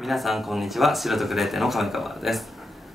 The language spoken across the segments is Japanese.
皆さんこんにちは。白とクレーテの上川です。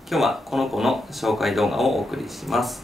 今日はこの子の紹介動画をお送りします。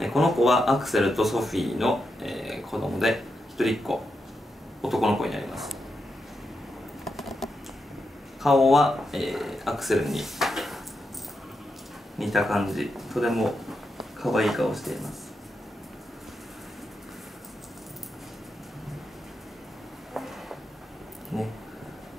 えこの子はアクセルとソフィーの、えー、子供で一人っ子。男の子になります。顔は、えー、アクセルに似た感じ。とても可愛い顔をしています。ね。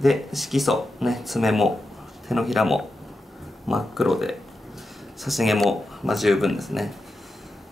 で色素ね爪も手のひらも真っ黒で差し毛も、まあ、十分ですね。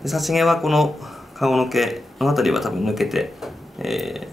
で差し毛はこの顔の毛の辺りは多分抜けて、え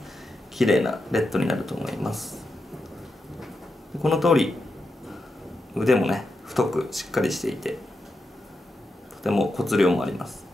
ー、綺麗なレッドになると思います。この通り腕もね太くしっかりしていてとても骨量もあります。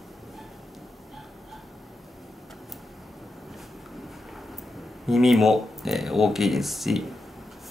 耳も、えー、大きいですし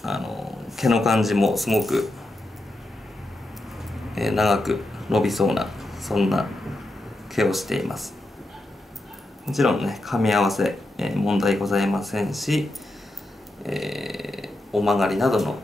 あの毛の感じもすごく、えー、長く伸びそうなそんな毛をしています。もちろんね噛み合わせ、えー、問題ございませんし、えー、お曲がりなどの、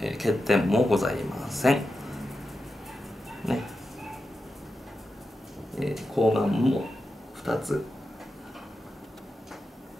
えー、欠点もございません。ね。えー、睾丸も2つ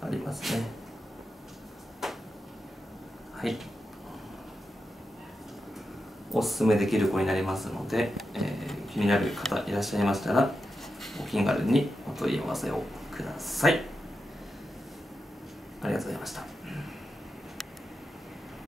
ありますね。はい。おすすめできる子になりますので、えー、気になる方いらっしゃいましたらお気軽にお問い合わせをください。ありがとうございました。